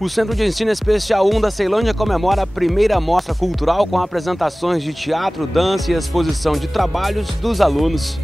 O Centro de Ensino Especial 1 da Ceilândia comemora a primeira mostra cultural com apresentações de teatro, dança e exposição de trabalhos dos alunos.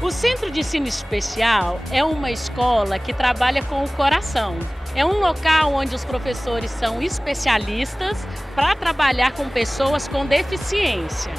O Centro de Ensino Especial é uma escola que trabalha com o coração. É um local onde os professores são especialistas para trabalhar com pessoas com deficiência.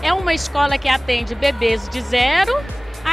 É uma escola que atende bebês de zero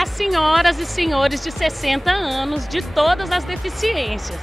as senhoras e senhores de 60 anos de todas as deficiências,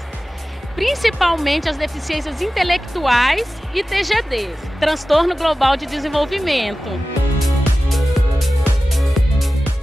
principalmente as deficiências intelectuais e TGDs, transtorno global de desenvolvimento.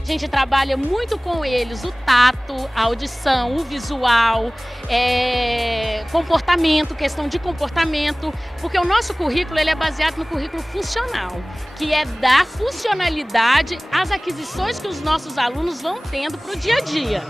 Gente trabalha muito com eles o tato, a audição, o visual, é, comportamento, questão de comportamento, porque o nosso currículo ele é baseado no currículo funcional, que é dar funcionalidade às aquisições que os nossos alunos vão tendo para o dia a dia.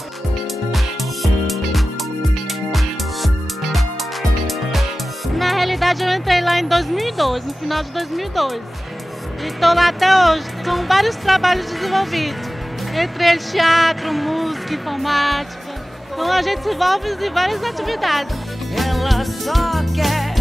Na realidade eu entrei lá em 2002, no final de 2002. E estou lá até hoje. São vários trabalhos desenvolvidos entre eles teatro, música, informática. Então a gente se envolve em várias atividades. Ela só quer,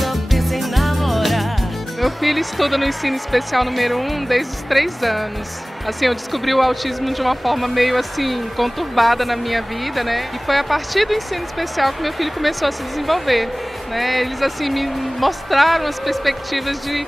só pensa em namorar. Meu filho estuda no ensino especial número 1 um desde os três anos. Assim, eu descobri o autismo de uma forma meio assim conturbada na minha vida, né? E foi a partir do ensino especial que meu filho começou a se desenvolver, né? Eles assim me mostraram as perspectivas de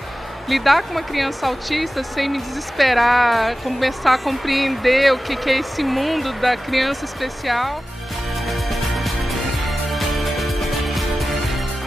lidar com uma criança autista sem me desesperar, começar a compreender o que é esse mundo da criança especial.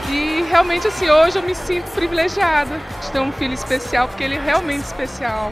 E realmente assim, hoje eu me sinto privilegiada de ter um filho especial, porque ele é realmente especial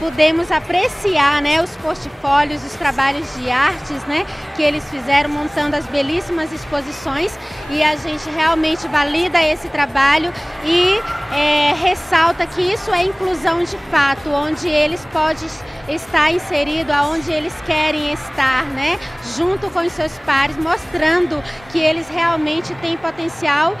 pudemos apreciar né, os portfólios, os trabalhos de artes né, que eles fizeram montando as belíssimas exposições e a gente realmente valida esse trabalho e é, ressalta que isso é inclusão de fato, onde eles podem estar inserido aonde eles querem estar, né? Junto com os seus pares, mostrando que eles realmente têm potencial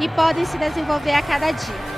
e podem se desenvolver a cada dia.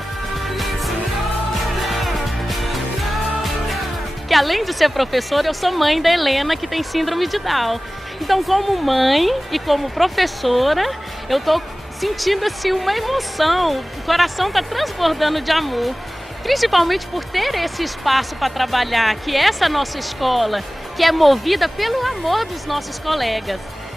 Além de ser professora, eu sou mãe da Helena, que tem síndrome de Down. Então, como mãe e como professora, eu estou sentindo assim uma emoção, o coração está transbordando de amor, principalmente por ter esse espaço para trabalhar, que é essa nossa escola, que é movida pelo amor dos nossos colegas.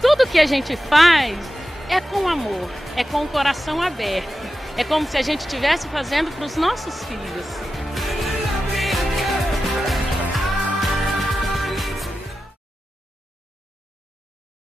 Tudo que a gente faz é com amor, é com o coração aberto. É como se a gente estivesse fazendo para os nossos filhos.